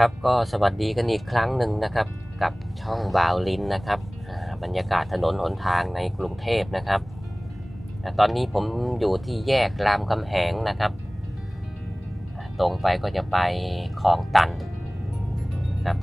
ครับก็สวัสดีกันอีกครั้งหนึ่งนะครับกับช่องบาวลินนะครับบรรยากาศถนนหนทางในกรุงเทพนะครับ ตอนนี้ผมอยู่ที่แยกรามคำแหงนะครับ ตรงไปก็จะไปคลองตันนะครับ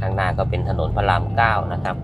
ข้างหน้าก็เป็นถนนพระรามเก้านะครับ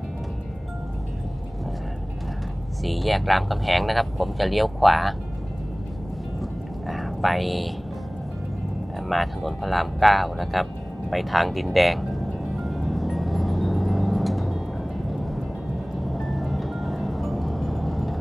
สี่แยกรามคำแหงนะครับ ผมจะเลี้ยวขวาอ่าไปมาถนนพระรามเก้านะครับ ไปทางดินแดง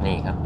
นี่ครับ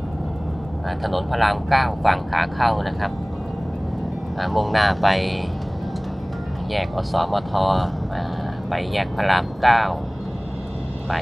ถนนพระรามเก้าฝั่งขาเข้านะครับมุ่งหน้าไปแยกอสมทไปแยกพระรามเก้าไป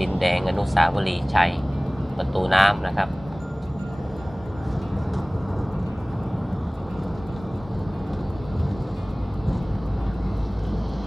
ดินแดงอนุสาวรีย์ชัยประตูน้ำนะครับ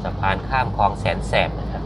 สะพาน ข้ามคลองแสนแสบนะครับ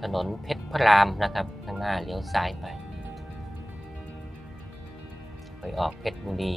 ถนนเพชรพระรามนะครับข้างหน้าเลี้ยวซ้ายไป ไปออกเพชรบุรี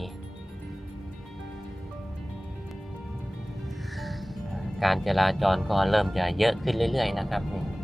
การจราจรก็เริ่มจะเยอะขึ้นเรื่อย ๆ นะครับนี่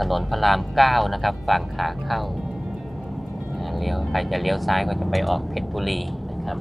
ถนนพระรามเก้านะครับ ฝั่งขาเข้าเลี้ยวใครจะเลี้ยวซ้ายก็จะไปออกเพชรบุรีนะครับ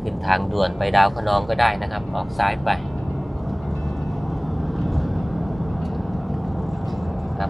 ขึ้นทางด่วนไปดาวคะนองก็ได้นะครับ ออกซ้ายไป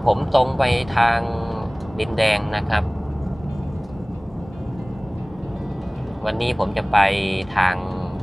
ผมตรงไปทางดินแดงนะครับ วันนี้ผมจะไปทาง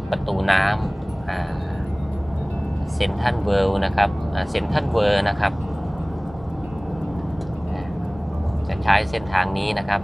ประตูน้ำอ่า เซนทันเวิลด์นะครับเซนทันเวิร์นะครับ จะใช้เส้นทางนี้นะครับ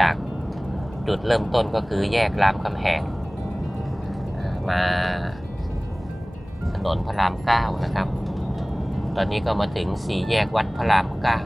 จากจุดเริ่มต้นก็คือแยกรามคำแหงมาถนนพระรามเก้านะครับ ตอนนี้ก็มาถึงสี่แยกวัดพระรามเก้า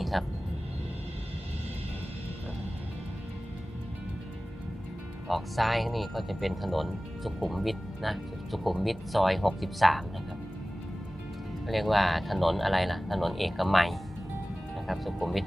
นี่ครับออกซ้ายนี่ก็จะเป็นถนนสุขุมวิทนะสุขุมวิทซอย 63 นะครับเรียกว่าถนนอะไรล่ะ ถนนเอกมัยนะครับ สุขุมวิท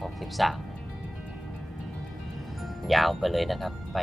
63 ยาวไปเลยนะครับ ไป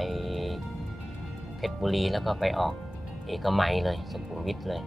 เพชรบุรีแล้วก็ไปออกเอกมัยเลย สุขุมวิทเลย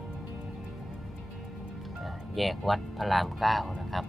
แยกวัดพระราม9นะครับ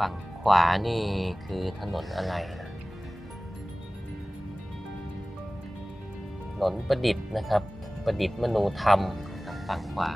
ฝั่งขวานี่คือถนนอะไรนะถนนประดิษฐ์นะครับ ประดิษฐ์มนูธรรมฝั่งขวา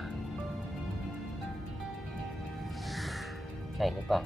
ใช่หรือเปล่า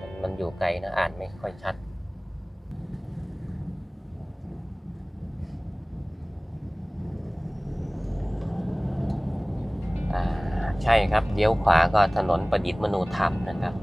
มันมันอยู่ไกลนะอ่านไม่ค่อยชัด อ่า ใช่ครับเลี้ยวขวาก็ถนนประดิษฐ์มนูธรรมนะครับ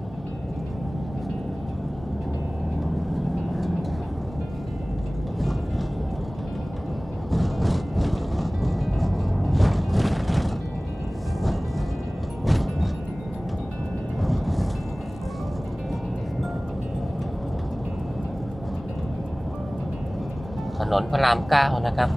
ถนนพระรามเก้านะครับ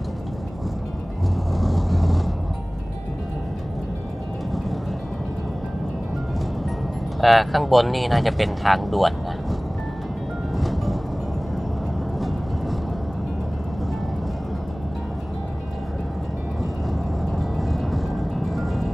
ข้างบนนี่น่าจะเป็นทางด่วนนะ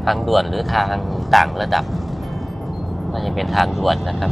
ทางด่วนหรือทางต่างระดับน่าจะเป็นทางด่วนนะครับ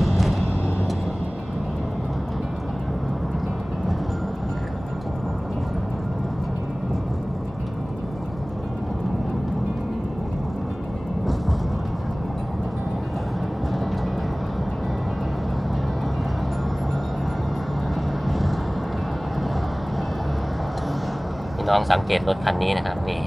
สังเกตรถคันนี้นะครับนี่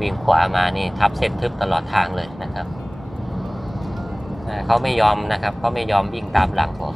วิ่งขวามานี่ทับเส้นทึบตลอดทางเลยนะครับเขาไม่ยอมนะครับเขาไม่ยอมวิ่งตามหลังผม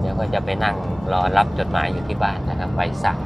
เดี๋ยวก็จะไปนั่งรอรับจดหมายอยู่ที่บ้านนะครับใบสั่ง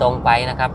ตรงไปนะครับ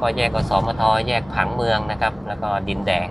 ก็แยกกสมทแยกผังเมืองนะครับ แล้วก็ดินแดง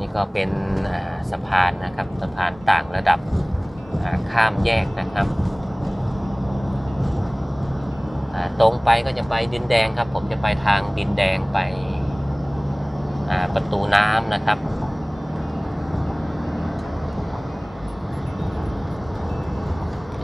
นี่ ก็เป็นสะพานนะครับสะพานต่างระดับข้ามแยกนะครับตรงไปก็จะไปดินแดงครับ ผมจะไปทางดินแดงไปประตูน้ำนะครับ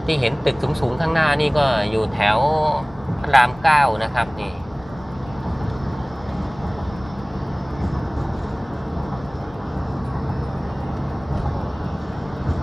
ที่เห็นตึกสูงๆข้างหน้านี่ก็อยู่แถวพระรามเก้านะครับนี่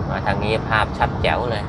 มาทาง นี้ภาพชัดแจ๋วเลย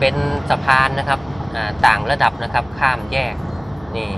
เป็นสะพานนะครับต่างระดับนะครับข้ามแยกนี่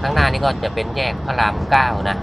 ข้างหน้านี่ก็จะเป็นแยกพระรามเก้านะ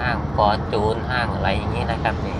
ห้าง ฟอร์จูนห้างอะไรอย่างนี้นะครับนี่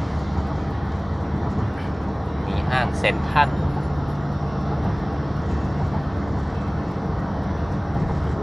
มีห้างเซ็นทรัล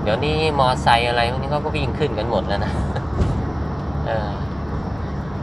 เดี๋ยวนี้มอไซค์อะไรพวกนี้เขาก็วิ่งขึ้นกันหมดแล้วนะเออ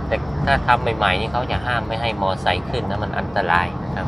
แต่ถ้าทำใหม่ๆนี่เขาจะห้ามไม่ให้มอไซค์ขึ้นนะมันอันตรายนะครับ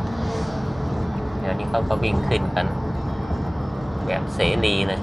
เดี๋ยวนี้เขาก็วิ่งขึ้นกัน แบบเสรีเลย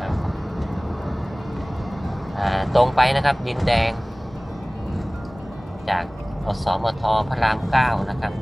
ครับ อ่า ตรงไปนะครับดินแดง จากอสมทพระรามเก้านะครับ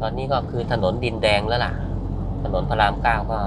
ตอนนี้ก็คือถนนดินแดงแล้วล่ะ ถนนพระรามเก้าก็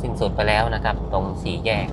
สิ้นสุดไปแล้วนะครับ ตรงสี่แยก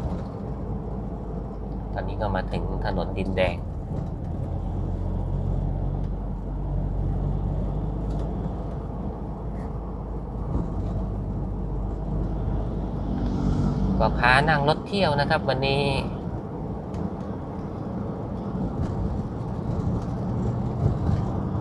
ตอนนี้ก็มาถึงถนนดินแดง ก็พานั่งรถเที่ยวนะครับ วันนี้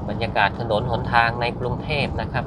บรรยากาศถนนหนทางในกรุงเทพนะครับ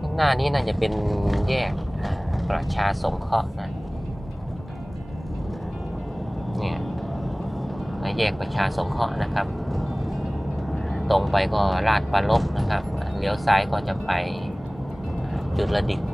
ข้างหน้านี้น่าจะเป็นแยกประชาสงเคราะห์นะ แยกประชาสงเคราะห์นะครับ ตรงไปก็ลาดปลาลบนะครับเลี้ยวซ้ายก็จะไปจุดระดิษฐ์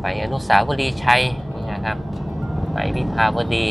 ไปอนุสาวรีย์ชัยนี่นะครับ ไปวิภาวดี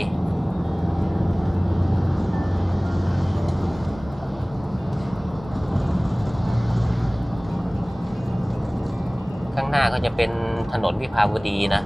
ก็จะเป็นถนนวิภาวดีนะ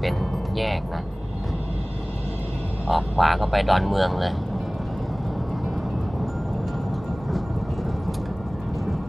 เป็นแยกนะ ออกขวาก็ไปดอนเมืองเลย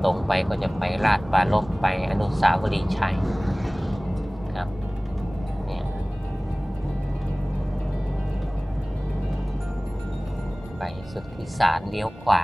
ตรงไปก็จะไปลาดปลาลบไปอนุสาวรีย์ชัยครับเนี่ยไปสุทธิสารเลี้ยวขวา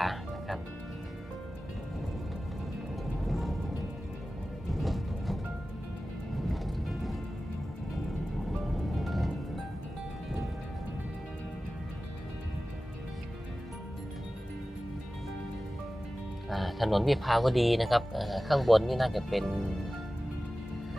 ถนนวิภาวดีนะครับข้างบนนี่น่าจะเป็น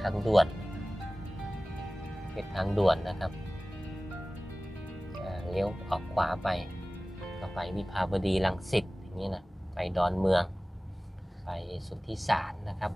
ทางด่วน เป็นทางด่วนนะครับเลี้ยวออกขวาไปก็ไปวิภาวดีลังสิตอย่างนี้นะไปดอนเมือง ไปสุทธิสารนะครับ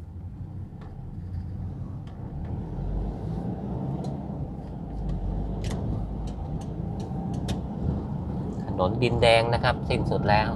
ถนนดินแดงนะครับ สิ้นสุดแล้ว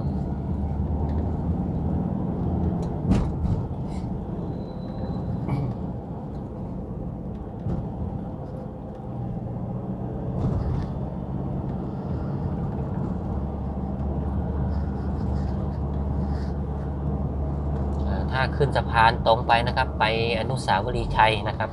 ถ้าขึ้นสะพานตรงไปนะครับ ไปอนุสาวรีย์ชัยนะครับ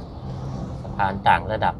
สะพานต่างระดับ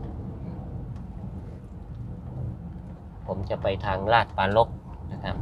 ผมจะไปทางลาดปลาลบนะครับ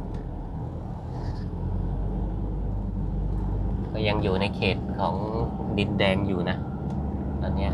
ก็ยังอยู่ในเขตของดินแดงอยู่นะตอนนี้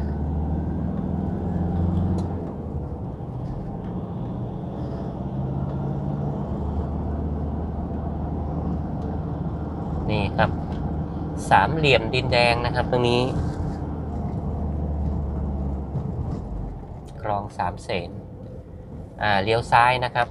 นี่ครับ สามเหลี่ยมดินแดงนะครับ ตรงนี้คลองสามเสนอ่าเลี้ยวซ้ายนะครับ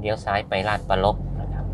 เลี้ยวซ้ายไปลาดปลาลบนะครับ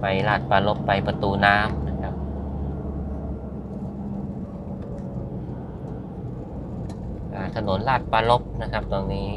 ไปลาดปลาลบไปประตูน้ำนะครับ ถนนลาดปลาลบนะครับตรงนี้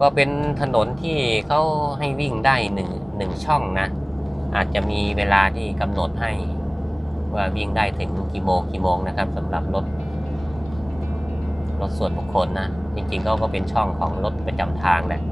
ก็เป็นถนนที่เขาให้วิ่งได้หนึ่งหนึ่งช่องนะ อาจจะมีเวลาที่กำหนดให้ ว่าวิ่งได้ถึงกี่โมงกี่โมงนะครับสำหรับรถรถส่วนบุคคลนะ จริงๆเขาก็เป็นช่องของรถประจำทางแหละ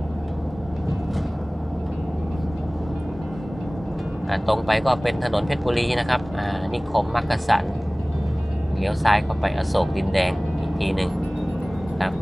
ตรงไปก็เป็นถนนเพชรบุรีนะครับอ่านิคมมักกะสันเลี้ยวซ้ายเข้าไปอโศกดินแดงอีกทีหนึ่งครับ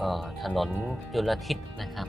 ก็ถนนจุลทิศนะครับ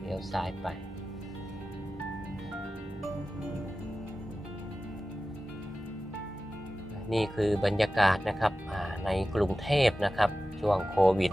เลี้ยวซ้ายไปนี่คือบรรยากาศนะครับในกรุงเทพนะครับ ช่วงโควิด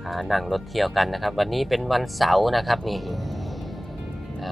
พานั่งรถเที่ยวกันนะครับ วันนี้เป็นวันเสาร์นะครับนี่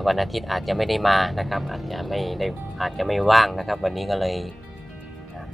วันอาทิตย์อาจจะไม่ได้มานะครับ อาจจะไม่ได้อาจจะไม่ว่างนะครับ วันนี้ก็เลย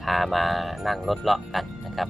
พามานั่งรถเลาะกันนะครับ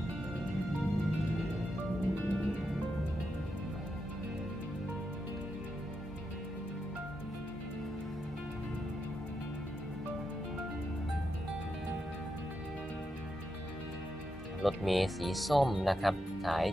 รถเมล์สีส้มนะครับ สาย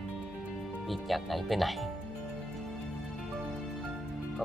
77วิ่งจากไหนไปไหน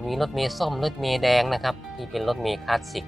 มีรถเมล์ส้มรถเมล์แดงนะครับ ที่เป็นรถเมล์คลาสสิก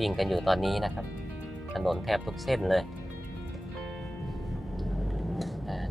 วิ่งกันอยู่ตอนนี้นะครับ ถนนแทบทุกเส้นเลย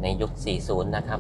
ในยุค 40 นะครับ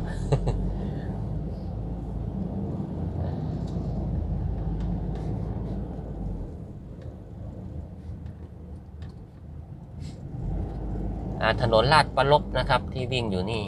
ถนนลาดปลาลบนะครับที่วิ่งอยู่นี่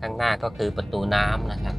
ข้างหน้าก็คือประตูน้ำนะครับ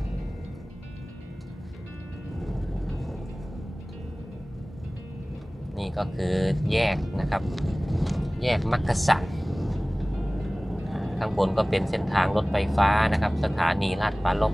ก็คือแยกนะครับ แยกมักกะสันข้างบนก็เป็นเส้นทางรถไฟฟ้านะครับ สถานีลาดปลาลบ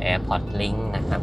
แอร์พอร์ตลิงนะครับ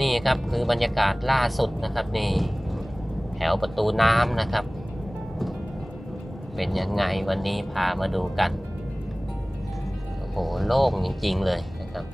นี่ครับคือบรรยากาศล่าสุดนะครับนี่แถวประตูน้ำนะครับ เป็นยังไงวันนี้พามาดูกันโอ้โหโล่งจริงๆเลยนะครับ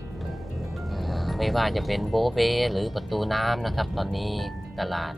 ไม่ว่าจะเป็นโบเบหรือประตูน้ำนะครับ ตอนนี้ตลาด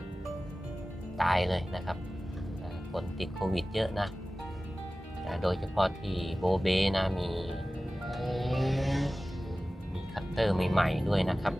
ตายเลยนะครับคนติดโควิดเยอะนะ โดยเฉพาะที่โบเบนะมีมีคัตเตอร์ใหม่ๆด้วยนะครับ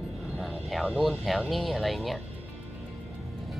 แถวนู่นแถวนี้อะไรเงี้ย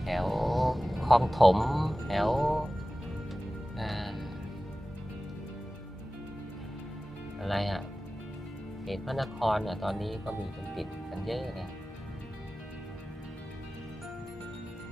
แถวคลองถมแถวอะไรอะเขตพระนครอะตอนนี้ก็มีคนติดกันเยอะนะ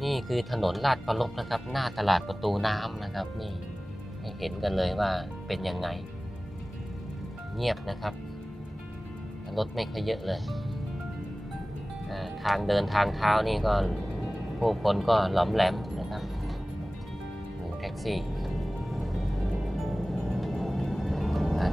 นี่คือถนนลาดประลบนะครับ หน้าตลาดประตูน้ำนะครับ นี่ให้เห็นกันเลยว่าเป็นยังไง เงียบนะครับรถไม่ค่อยเยอะเลย ทางเดินทางเท้านี่ก็ผู้คนก็หลอมแหลมนะครับหมู่แท็กซี่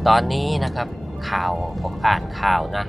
ตอนนี้นะครับข่าวผมอ่านข่าวนะ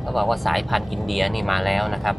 เขาบอกว่าสายพันธุ์อินเดียนี่มาแล้วนะครับ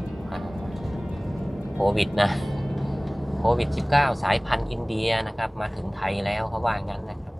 โควิดนะโควิด -19 สายพันธุ์อินเดียนะครับ มาถึงไทยแล้วเขาว่างั้นนะครับ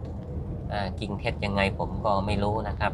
อ่งเท็จยังไงผมก็ไม่รู้นะครับ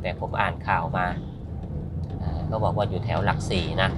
แต่ผมอ่านข่าวมาเขาบอกว่าอยู่แถวหลักสี่นะ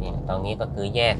นี่ตรงนี้ก็คือแยก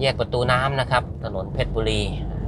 แยกประตูน้ำนะครับ ถนนเพชรบุรี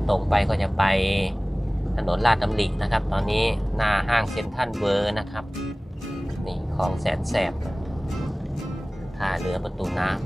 ตรงไปก็จะไปถนนลาดดำรินะครับ ตอนนี้หน้าห้างเซ็นทรัลเวอร์นะครับนี่ของแสนแสบ ท่าเรือประตูน้ำ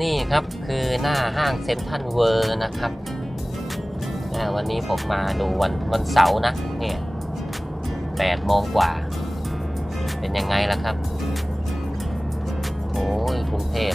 นี่ครับคือหน้าห้างเซ็นทรัลเวอร์นะครับวันนี้ผมมาดูวันวันเสาร์นะเนี่ยแปดโมงกว่า เป็นยังไงล่ะครับโอ้ยกรุงเทพ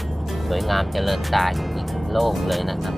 สวยงามเจริญตาจริงๆโล่งเลยนะครับ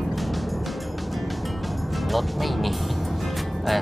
รถไม่มี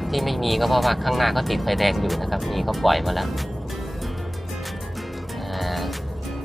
ที่ไม่มีก็เพราะว่าข้างหน้าก็ติดไฟแดงอยู่นะครับ นี่เขาปล่อยมาแล้ว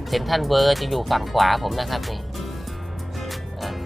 เซนทันเวอร์จะอยู่ฝั่งขวาผมนะครับนี่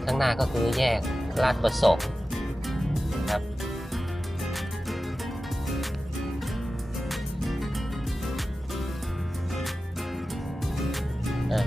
ข้างหน้าก็คือแยกลาดประสงค์ครับ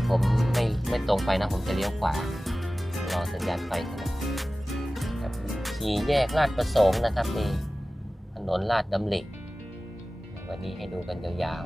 ผมไม่ไม่ตรงไปนะผมจะเลี้ยวขวารอสัญญาณไฟนั้นครับสี่แยกลาดประสงค์นะครับนี่ถนนลาดดำริวันนี้ให้ดูกันยาว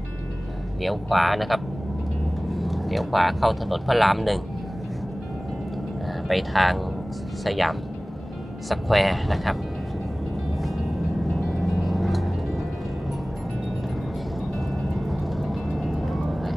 ๆเลี้ยวขวานะครับ เลี้ยวขวาเข้าถนนพระรามหนึ่งไปทางสยามสแควร์นะครับ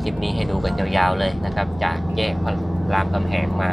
คลิปนี้ให้ดูกันยาวๆเลยนะครับ จากแยกพระรามคำแหงมา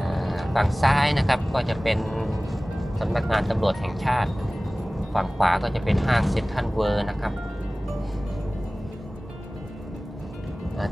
อ่าฝั่งซ้ายนะครับก็จะเป็นสำนักงานตำรวจแห่งชาติ ฝั่งขวาก็จะเป็นห้างเซ็นทรัลเวิร์นะครับ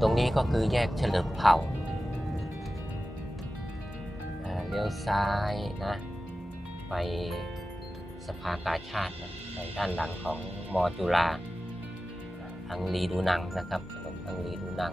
ตรงนี้ก็คือแยกเฉลิมเผ่าเลี้ยวซ้ายนะ ไปสภากาชาตินะในด้านหลังของมอจุฬาอังรีดูนังนะครับถนนอังรีดูนัง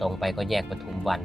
ตรงไปก็แยกปทุมวัน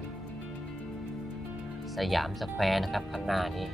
สยามสแควร์นะครับข้างหน้านี้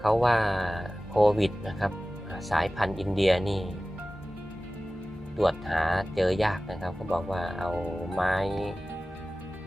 เขาว่าโควิดนะครับสายพันธุ์อินเดียนี่ ตรวจหาเจอยากนะครับเขาบอกว่าเอาไม้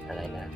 อะไรนะ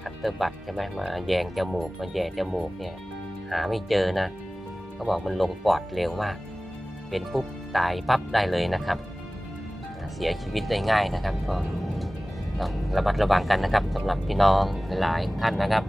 คัตเตอร์บัตใช่ไหมมาแยงจมูกมาแย่จมูกเนี่ยหาไม่เจอนะเขาบอกมันลงปอดเร็วมาก เป็นปุ๊บตายปั๊บได้เลยนะครับเสียชีวิตได้ง่ายนะครับก็ต้องระมัดระวังกันนะครับสำหรับพี่น้องหลายๆท่านนะครับ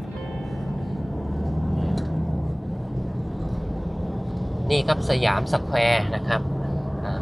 นี่ครับสยามสแควร์นะครับ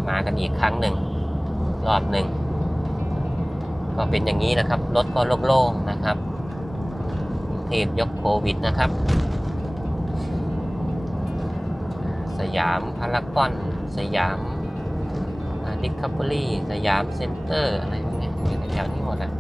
มากันอีกครั้งหนึ่งรอบหนึ่งก็เป็นอย่างนี้นะครับ รถก็โล่งๆนะครับเทพยกโควิดนะครับ สยามพารากอน สยามดิคัพเบอรี่ สยามเซ็นเตอร์อะไรพวกนี้อยู่แถวๆนี้หมดอะ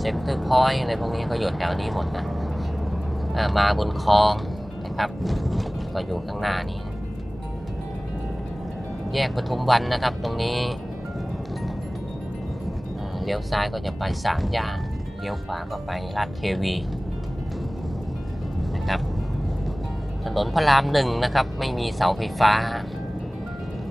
เซ็นเตอร์พอยต์อะไรพวกนี้ก็อยู่แถวนี้หมดนะ มาบนคลองนะครับ ก็อยู่ข้างหน้านี้นะแยกปทุมวันนะครับตรงนี้เลี้ยวซ้ายก็จะไปสามย่านเลี้ยวขวาก็ไปลาดเทวีนะครับ ถนนพระรามหนึ่งนะครับ ไม่มีเสาไฟฟ้า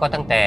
ก็ตั้งแต่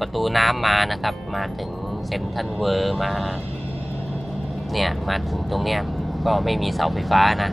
ประตูน้ำมานะครับ มาถึงเซนทรัลเวอร์มาเนี่ยมาถึงตรงเนี้ยก็ไม่มีเสาไฟฟ้านะ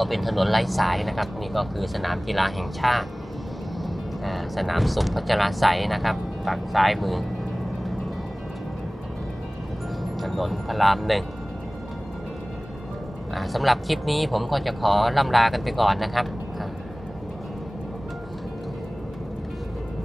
ก็เป็นถนนไร้สายนะครับ นี่ก็คือสนามกีฬาแห่งชาติสนามสุขพัชราไสยนะครับฝั่งซ้ายมือ ถนนพระรามหนึ่งสำหรับคลิปนี้ผมก็จะขอล่ำลากันไปก่อนนะครับ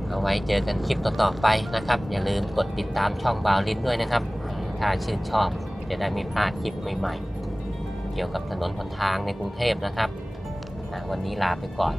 เอาไว้เจอกันคลิปต่อๆไปนะครับ อย่าลืมกดติดตามช่องบาวลินด้วยนะครับ ถ้าชื่นชอบจะได้ไม่พลาดคลิปใหม่ๆ เกี่ยวกับถนนหนทางในกรุงเทพนะครับ วันนี้ลาไปก่อน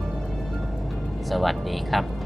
สวัสดีครับ